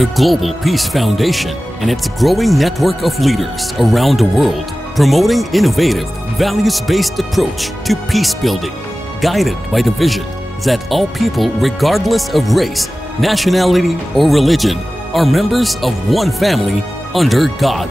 the Global Peace Foundation and its growing network of leaders around the world promoting innovative, values-based approach to peace building, guided by the vision that all people regardless of race, nationality, or religion are members of one family under God.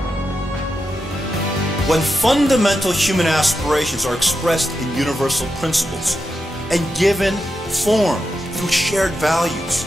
When fundamental human aspirations are expressed in universal principles and given form through shared values,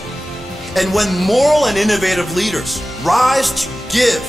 and when moral and innovative leaders rise to give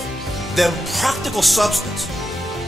them practical substance,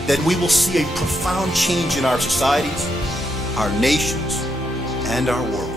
then we will see a profound change in our societies, our nations, and our world.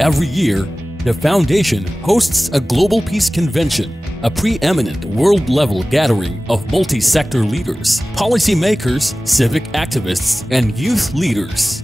Every year, the Foundation hosts a Global Peace Convention, a preeminent world level gathering of multi sector leaders, policymakers, civic activists, and youth leaders.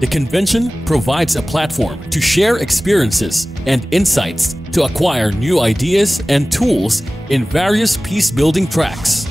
The convention provides a platform to share experiences and insights to acquire new ideas and tools in various peace building tracks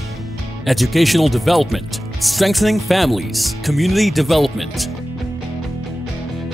educational development, strengthening families, community development,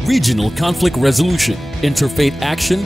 regional conflict resolution, interfaith action,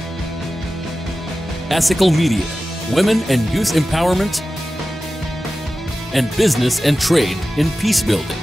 ethical media, women and youth empowerment, and business and trade in peace building.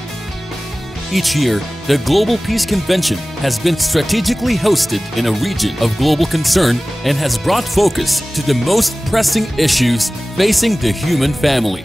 Each year, the Global Peace Convention has been strategically hosted in a region of global concern and has brought focus to the most pressing issues facing the human family.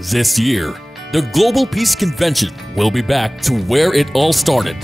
This year, the Global Peace Convention will be back to where it all started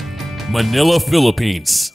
Manila, Philippines.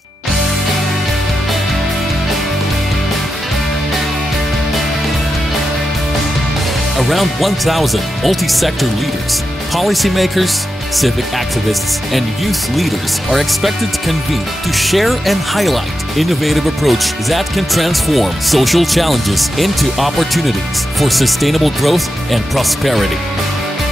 Around 1,000 multi sector leaders, policymakers, civic activists, and youth leaders are expected to convene to share and highlight innovative approach that can transform social challenges into opportunities for sustainable growth and prosperity.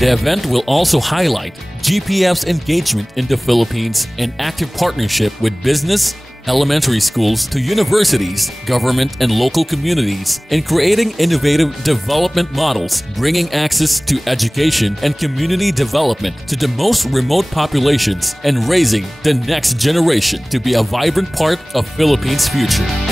The event will also highlight GPF's engagement in the Philippines and active partnership with business, elementary schools to universities, government, and local communities in creating innovative development models, bringing access to education and community development to the most remote populations, and raising the next generation to be a vibrant part of Philippines' future.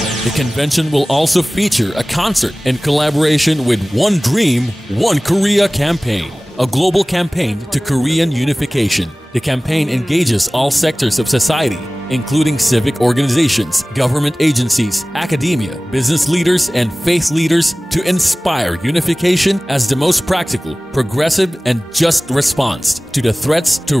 The convention will also feature a concert in collaboration with One Dream, One Korea campaign, a global campaign to Korean unification. The campaign engages all sectors of society, including civic organizations, government agencies, academia, business leaders, and faith leaders, to inspire unification as the most practical, progressive, and just response to the threats to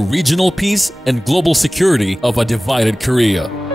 regional peace and global security of a divided Korea.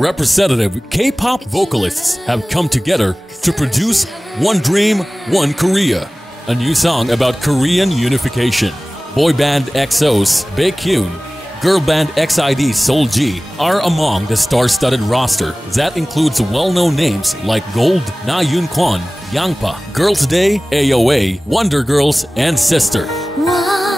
representative K pop vocalists have come together to produce One Dream, One Korea, a new song about Korean unification. Boy band EXO's Baekhyun, girl band EXID Solji are among the star-studded roster that includes well-known names like Gold, Na Yoon Kwon, Yangpa, Girls Day, AOA, Wonder Girls, and Sistar.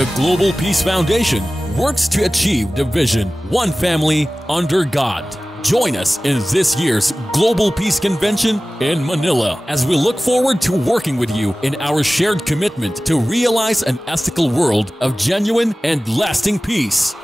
The Global Peace Foundation works to achieve the vision One Family Under God. Join us in this year's Global Peace Convention in Manila as we look forward to working with you in our shared commitment to realize an ethical world of genuine and lasting peace.